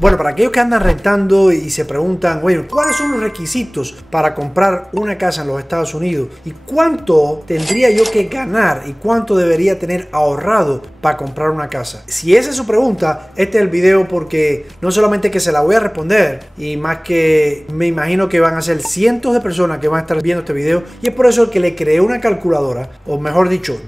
Bueno, para aquellos que andan rentando y se preguntan, bueno, ¿cuáles son los requisitos para comprar una casa en los Estados Unidos? ¿Y cuánto tendría yo que ganar y cuánto debería tener ahorrado para comprar una casa? Si esa es su pregunta, este es el video porque no solamente que se la voy a responder, y más que me imagino que van a ser cientos de personas que van a estar viendo este video, y es por eso que le creé una calculadora, o mejor dicho,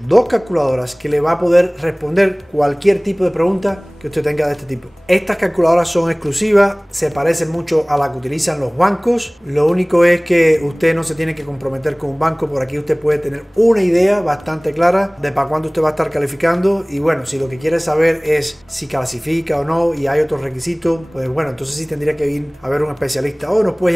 dos calculadoras que le va a poder responder cualquier tipo de pregunta que usted tenga de este tipo. Estas calculadoras son exclusivas, se parecen mucho a las que utilizan los bancos. Lo único es que usted no se tiene que comprometer con un banco. Por aquí usted puede tener una idea bastante clara de para cuándo usted va a estar calificando. Y bueno, si lo que quiere saber es si clasifica o no y hay otros requisitos, pues bueno, entonces sí tendría que ir a ver un especialista o nos puede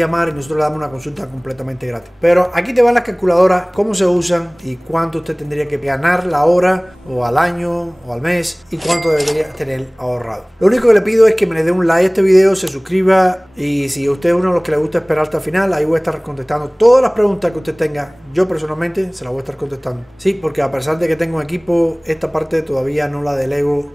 llamar y nosotros le damos una consulta completamente gratis. Pero aquí te van las calculadoras, cómo se usan y cuánto usted tendría que ganar la hora o al año o al mes y cuánto debería tener ahorrado. Lo único que le pido es que me le dé un like a este video, se suscriba y si usted es uno de los que le gusta esperar hasta el final, ahí voy a estar contestando todas las preguntas que usted tenga. Yo personalmente se las voy a estar contestando. Sí, porque a pesar de que tengo un equipo, esta parte todavía no la delego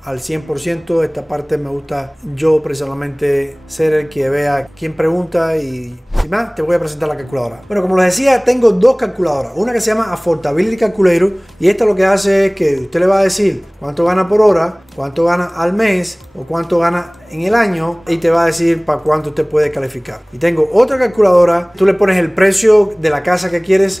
al 100%. Esta parte me gusta yo personalmente ser el que vea quién pregunta y sin más, te voy a presentar la calculadora. Bueno, como les decía, tengo dos calculadoras. Una que se llama Affordability Calculator y esta lo que hace es que usted le va a decir cuánto gana por hora, cuánto gana al mes o cuánto gana en el año y te va a decir para cuánto usted puede calificar. Y tengo otra calculadora, tú le pones el precio de la casa que quieres,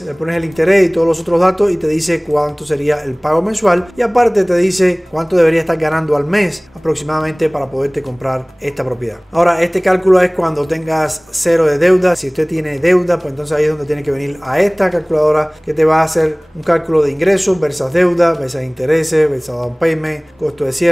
le pones el interés y todos los otros datos y te dice cuánto sería el pago mensual y aparte te dice cuánto debería estar ganando al mes aproximadamente para poderte comprar esta propiedad. Ahora, este cálculo es cuando tengas cero de deuda. Si usted tiene deuda, pues entonces ahí es donde tiene que venir a esta calculadora que te va a hacer un cálculo de ingresos versus deuda, versus intereses, versus down payment, costo de cierre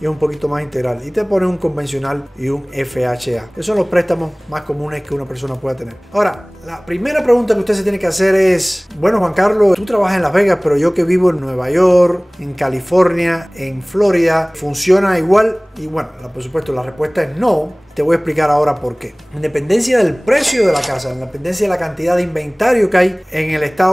y un poquito más integral. Y te pone un convencional y un FHA. Esos son los préstamos más comunes que una persona pueda tener. Ahora, la primera pregunta que usted se tiene que hacer es, bueno Juan Carlos, tú trabajas en Las Vegas, pero yo que vivo en Nueva York, en California, en Florida, ¿funciona igual? Y bueno, por supuesto la respuesta es no. Te voy a explicar ahora por qué. En dependencia del precio de la casa, en de la cantidad de inventario que hay en el estado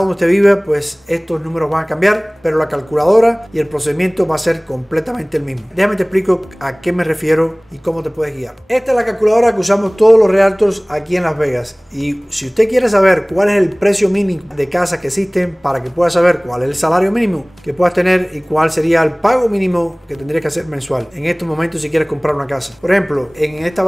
donde usted vive, pues estos números van a cambiar, pero la calculadora y el procedimiento va a ser completamente el mismo. Déjame te explico a qué me refiero y cómo te puedes guiar. Esta es la calculadora que usamos todos los realtors aquí en Las Vegas. Y si usted quiere saber cuál es el precio mínimo de casa que existen para que pueda saber cuál es el salario mínimo que puedas tener y cuál sería el pago mínimo que tendrías que hacer mensual en estos momentos si quieres comprar una casa. Por ejemplo, en esta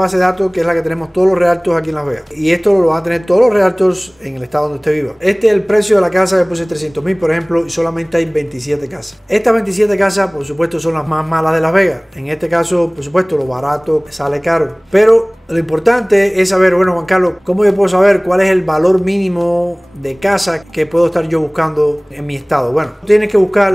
base de datos que es la que tenemos todos los realtors aquí en Las Vegas. Y esto lo van a tener todos los realtors en el estado donde usted viva. Este es el precio de la casa que puse 300 mil, por ejemplo, y solamente hay 27 casas. Estas 27 casas, por supuesto, son las más malas de Las Vegas. En este caso, por supuesto, lo barato sale caro. Pero lo importante es saber, bueno, Juan Carlos, ¿cómo yo puedo saber cuál es el valor mínimo de casa que puedo estar yo buscando en mi estado? Bueno, tienes que buscar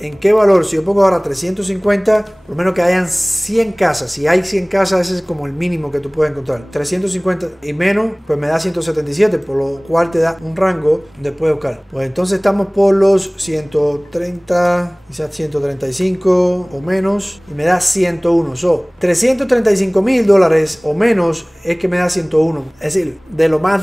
en qué valor, si yo pongo ahora 350, por lo menos que hayan 100 casas. Si hay 100 casas, ese es como el mínimo que tú puedes encontrar. 350 y menos, pues me da 177, por lo cual te da un rango de puedes buscar. Pues entonces estamos por los 130, quizás 135 o menos, y me da 101. So, 335 mil dólares o menos es que me da 101. Es decir, de lo más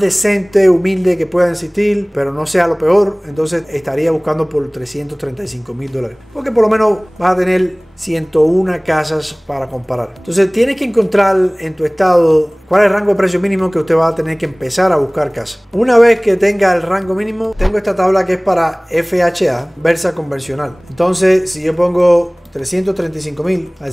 decente, humilde que pueda existir, pero no sea lo peor, entonces estaría buscando por 335 mil dólares. Porque por lo menos vas a tener 101 casas para comparar. Entonces tienes que encontrar en tu estado cuál es el rango de precio mínimo que usted va a tener que empezar a buscar casa. Una vez que tenga el rango mínimo, tengo esta tabla que es para FHA, Versa convencional. Entonces, si yo pongo 335 mil al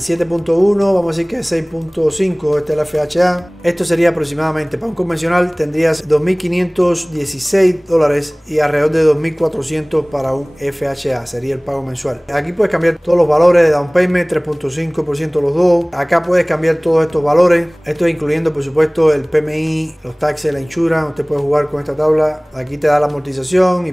7.1, vamos a decir que es 6.5, este es la FHA. Esto sería aproximadamente, para un convencional tendrías 2.516 dólares y alrededor de 2.400 para un FHA, sería el pago mensual. Aquí puedes cambiar todos los valores de down payment, 3.5% los dos. Acá puedes cambiar todos estos valores, esto incluyendo por supuesto el PMI, los taxes, la insurance, usted puede jugar con esta tabla. Aquí te da la amortización y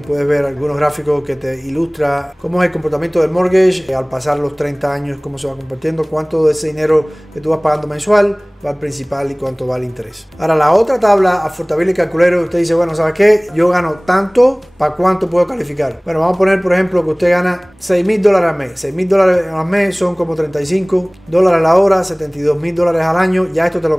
puedes ver algunos gráficos que te ilustra cómo es el comportamiento del mortgage al pasar los 30 años, cómo se va compartiendo, cuánto de ese dinero que tú vas pagando mensual va al principal y cuánto va al interés. Ahora, la otra tabla, Affordability Calculator, usted dice, bueno, ¿sabes qué? Yo gano tanto, ¿para cuánto puedo calificar? Bueno, vamos a poner, por ejemplo, que usted gana 6 mil dólares al mes. 6 mil dólares al mes son como 35 dólares a la hora, 72 mil dólares al año. Ya esto te lo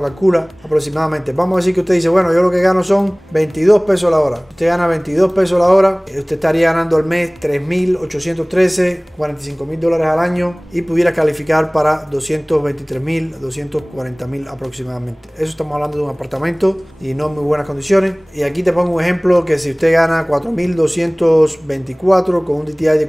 calcula aproximadamente. Vamos a decir que usted dice, bueno, yo lo que gano son 22 pesos a la hora. Usted gana 22 pesos a la hora, usted estaría ganando al mes 3.813, 45 mil dólares al año y pudiera calificar para 223 mil, 240 mil aproximadamente. Eso estamos hablando de un apartamento y no muy buenas condiciones. Y aquí te pongo un ejemplo que si usted gana 4.224 con un DTI de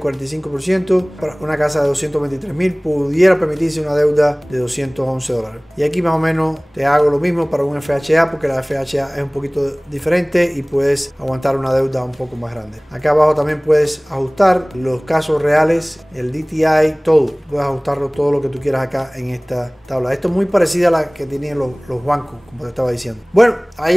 45%, para una casa de 223.000 pudiera permitirse una deuda de 211 dólares. Y aquí más o menos te hago lo mismo para un FHA porque la FHA es un poquito diferente y puedes aguantar una deuda un poco más grande. Acá abajo también puedes ajustar los casos reales, el DTI, todo. Puedes ajustarlo todo lo que tú quieras acá en esta tabla. Esto es muy parecido a la que tienen los, los bancos, como te estaba diciendo. Bueno, ahí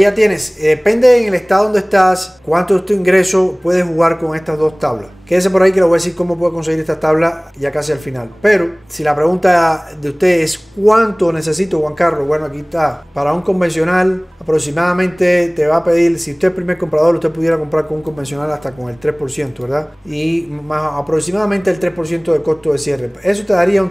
ya tienes. Eh, depende en el estado donde estás, cuánto es tu ingreso, puedes jugar con estas dos tablas. Quédese por ahí que le voy a decir cómo puedo conseguir esta tabla ya casi al final. Pero si la pregunta de usted es cuánto necesito, Juan Carlos, bueno, aquí está. Para un convencional, aproximadamente te va a pedir, si usted es primer comprador, usted pudiera comprar con un convencional hasta con el 3%, ¿verdad? Y más aproximadamente el 3% de costo de cierre. Eso te daría un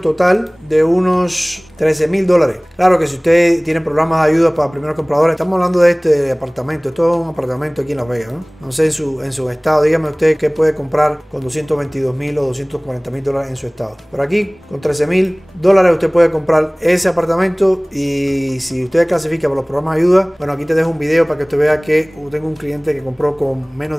total de unos 13 mil dólares. Claro que si usted tiene programas de ayuda para primeros compradores, estamos hablando de este apartamento. Esto es un apartamento aquí en Las Vegas, ¿no? No sé en su, en su estado, dígame usted qué puede comprar con 222 mil o 240 mil dólares en su estado. Por aquí, con 13 mil dólares, usted puede comprar ese apartamento y si usted clasifica por los programas de ayuda, bueno, aquí te dejo un video para que usted vea que tengo un cliente que compró con menos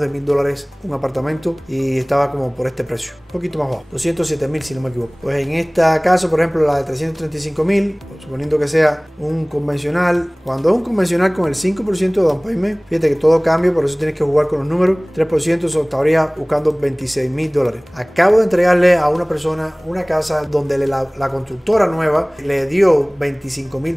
de mil dólares un apartamento y estaba como por este precio, un poquito más bajo, 207 mil si no me equivoco. Pues en este caso, por ejemplo, la de 335 mil, suponiendo que sea un convencional, cuando es un convencional con el 5% de down payment, fíjate que todo cambia, por eso tienes que jugar con los números, 3% estaría buscando 26 mil dólares. Acabo de entregarle a una persona una casa donde la, constructora nueva le dio 25 mil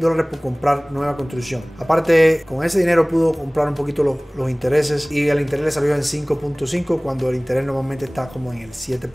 dólares por comprar nueva construcción. Aparte, con ese dinero pudo comprar un poquito los, los intereses y el interés le salió en 5.5 cuando el interés normalmente está como en el 7%.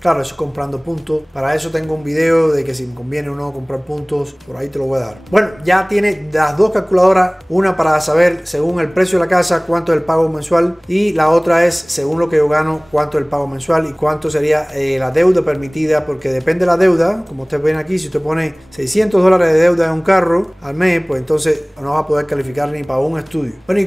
Claro, eso comprando puntos. Para eso tengo un video de que si me conviene o no comprar puntos, por ahí te lo voy a dar. Bueno, ya tiene las dos calculadoras, una para saber según el precio de la casa cuánto es el pago mensual y la otra es según lo que yo gano cuánto es el pago mensual y cuánto sería eh, la deuda permitida, porque depende de la deuda, como ustedes ven aquí, si usted pone 600 dólares de deuda en un carro al mes, pues entonces no va a poder calificar ni para un estudio. Bueno, ¿y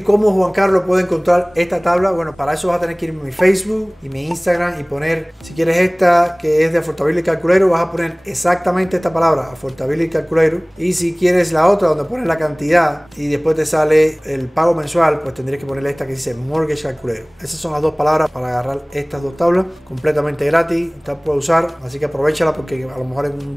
cómo Juan Carlos puede encontrar esta tabla? Bueno, para eso vas a tener que ir a mi Facebook y mi Instagram y poner, si quieres esta que es de Affordability Calculator, vas a poner exactamente esta palabra, Affordability Calculator. Y si quieres la otra, donde pones la cantidad y después te sale el pago mensual, pues tendrías que ponerle esta que dice Mortgage Calculator. Esas son las dos palabras para agarrar estas dos tablas completamente gratis, está puede usar, así que aprovechala porque a lo mejor en un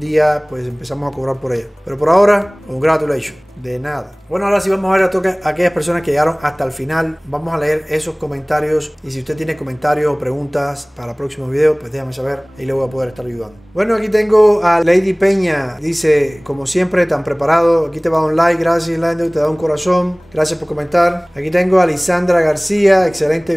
día pues empezamos a cobrar por ella. Pero por ahora, congratulations, de nada. Bueno, ahora sí vamos a ver a, toque aquellas personas que llegaron hasta el final. Vamos a leer esos comentarios y si usted tiene comentarios o preguntas para próximos videos, pues déjame saber y le voy a poder estar ayudando. Bueno, aquí tengo a Lady Peña, dice, como siempre, tan preparado. Aquí te va un like, gracias Lando, te da un corazón, gracias por comentar. Aquí tengo a Lisandra García, excelente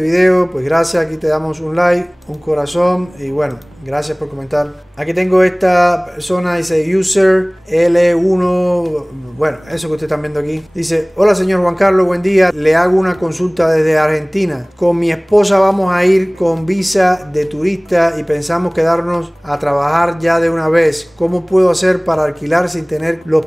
video, pues gracias, aquí te damos un like, un corazón y bueno, gracias por comentar. Aquí tengo esta persona, dice user L1, bueno, eso que ustedes están viendo aquí. Dice, hola señor Juan Carlos, buen día, le hago una consulta desde Argentina. Con mi esposa vamos a ir con visa de turista y pensamos quedarnos a trabajar ya de una vez. ¿Cómo puedo hacer para alquilar sin tener los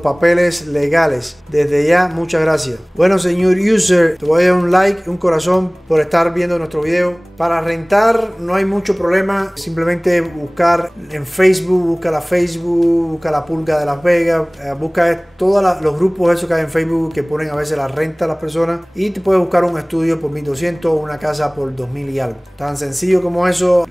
papeles legales? Desde ya, muchas gracias. Bueno, señor user, te voy a dar un like, un corazón por estar viendo nuestro video. Para rentar no hay mucho problema, simplemente buscar en Facebook, busca la Facebook, busca la pulga de Las Vegas, eh, busca todos los grupos esos que hay en Facebook que ponen a veces la renta a las personas y te puedes buscar un estudio por 1200 o una casa por 2000 y algo. Tan sencillo como eso,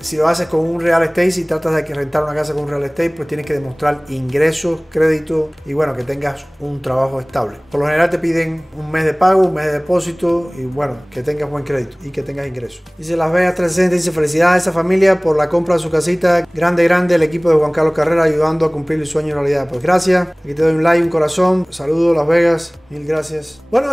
si lo haces con un real estate, si tratas de rentar una casa con un real estate, pues tienes que demostrar ingresos, créditos y bueno, que tengas un trabajo estable. Por lo general te piden un mes de pago, un mes de depósito y bueno, que tengas buen crédito y que tengas ingresos. Dice Las Vegas 360, dice felicidades familia por la compra de su casita. Grande, grande el equipo de Juan Carlos Carrera ayudando a cumplir el sueño en realidad. Pues gracias. Aquí te doy un like, un corazón. Saludos Las Vegas. Mil gracias. Bueno,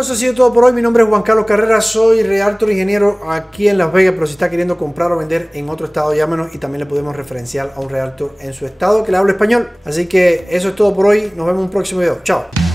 eso ha sido todo por hoy. Mi nombre es Juan Carlos Carrera. Soy Realtor Ingeniero aquí en Las Vegas. Pero si está queriendo comprar o vender en otro estado, llámenos y también le podemos referenciar a un Realtor en su estado que le habla español. Así que eso es todo por hoy. Nos vemos en un próximo video. Chao.